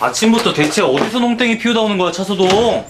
아침부터 대체 어디서 농땡이 피우다 오는 거야 차서동?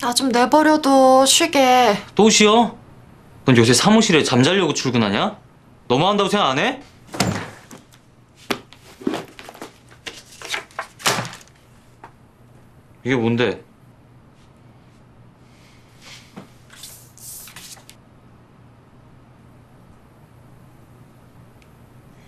나 좀 내버려둬 쉬게 또 쉬어? 넌 요새 사무실에 잠자려고 출근하냐? 너무한다고 생각 안 해? 이게 뭔데?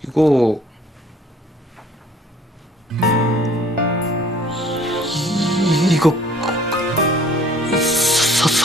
이거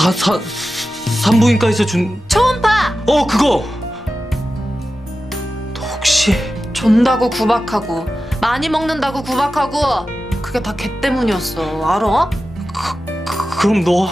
사, 사, 사, 산부인과에서 준, 초음파 어, 그거! 너 혹시, 존다고 구박하고 많이 먹는다고 구박하고 그게 다 걔 때문이었어 알아? 그럼 너,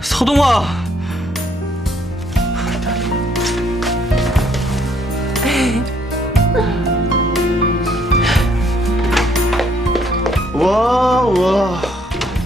서동아! 와, 와.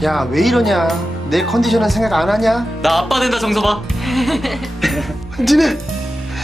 야, 왜 이러냐? 내 컨디션은 생각 안 하냐? 나 아빠 된다, 정서봐. 니네,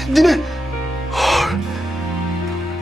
니네, 헐,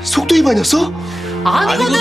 속도 위반이었어? 아니거든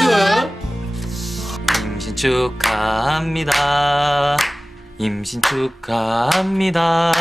임신 축하합니다. 임신 축하합니다.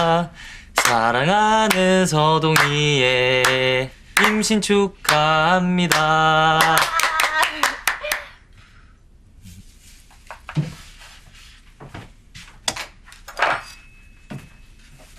사랑하는 서동이의 임신 축하합니다.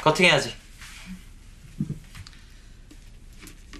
커팅해야지.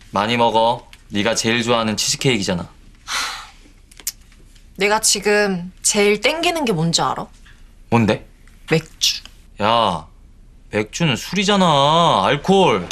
많이 먹어. 네가 제일 좋아하는 치즈케이크잖아. 내가 지금 제일 땡기는 게 뭔지 알아? 뭔데? 맥주 야, 맥주는 술이잖아. 알콜.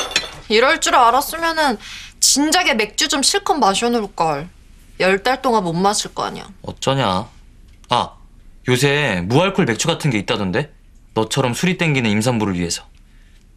이럴 줄 알았으면은 진작에 맥주 좀 실컷 마셔놓을 걸 열 달 동안 못 마실 거 아니야 어쩌냐. 아, 요새 무알콜 맥주 같은 게 있다던데? 너처럼 술이 땡기는 임산부를 위해서.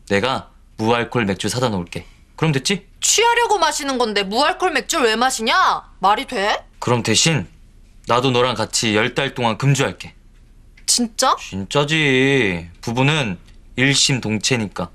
내가 무알콜 맥주 사다 놓을게. 그럼 됐지? 취하려고 마시는 건데 무알콜 맥주를 왜 마시냐? 말이 돼? 그럼 대신 나도 너랑 같이 열 달 동안 금주할게. 진짜? 진짜지. 부부는 일심 동체니까.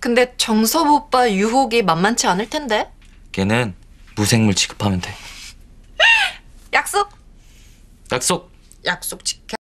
근데 정섭 오빠 유혹이 만만치 않을 텐데 걔는 무생물 취급하면 돼. 약속? 약속. 약속 지켜